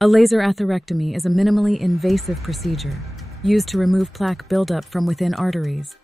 A laser atherectomy is a minimally invasive procedure used to remove plaque buildup from within arteries,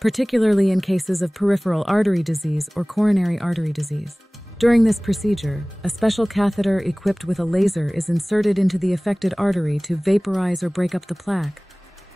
particularly in cases of peripheral artery disease or coronary artery disease. During this procedure, a special catheter equipped with a laser is inserted into the affected artery to vaporize or break up the plaque,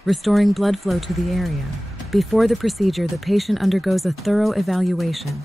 restoring blood flow to the area. Before the procedure, the patient undergoes a thorough evaluation,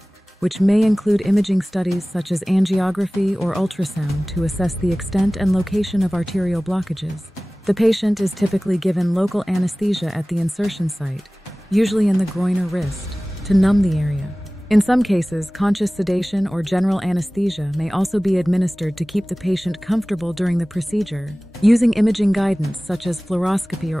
which may include imaging studies such as angiography or ultrasound to assess the extent and location of arterial blockages. The patient is typically given local anesthesia at the insertion site, usually in the groin or wrist, to numb the area. In some cases, conscious sedation or general anesthesia may also be administered to keep the patient comfortable during the procedure, using imaging guidance such as fluoroscopy or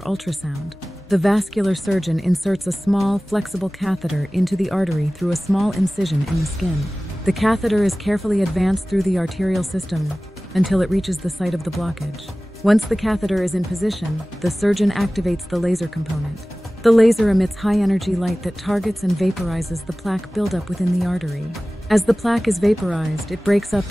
ultrasound. The vascular surgeon inserts a small, flexible catheter into the artery through a small incision in the skin. The catheter is carefully advanced through the arterial system until it reaches the site of the blockage. Once the catheter is in position, the surgeon activates the laser component. The laser emits high-energy light that targets and vaporizes the plaque buildup within the artery. As the plaque is vaporized, it breaks up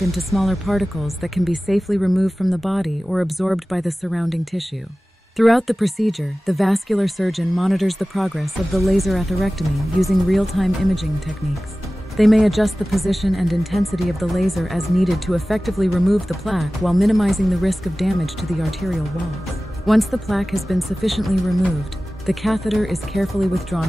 into smaller particles that can be safely removed from the body or absorbed by the surrounding tissue. Throughout the procedure, the vascular surgeon monitors the progress of the laser atherectomy using real-time imaging techniques. They may adjust the position and intensity of the laser as needed to effectively remove the plaque while minimizing the risk of damage to the arterial walls. Once the plaque has been sufficiently removed, the catheter is carefully withdrawn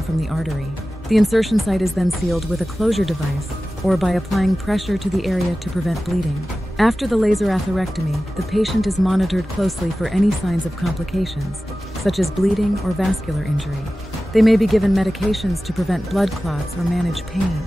from the artery. The insertion site is then sealed with a closure device or by applying pressure to the area to prevent bleeding. After the laser atherectomy, the patient is monitored closely for any signs of complications, such as bleeding or vascular injury. They may be given medications to prevent blood clots or manage pain,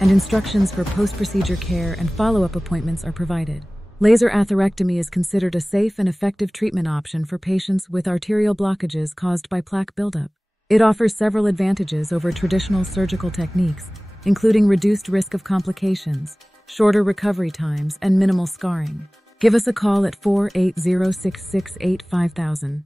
and instructions for post-procedure care and follow-up appointments are provided. Laser atherectomy is considered a safe and effective treatment option for patients with arterial blockages caused by plaque buildup. It offers several advantages over traditional surgical techniques, including reduced risk of complications, shorter recovery times, and minimal scarring. Give us a call at 480 668 5000.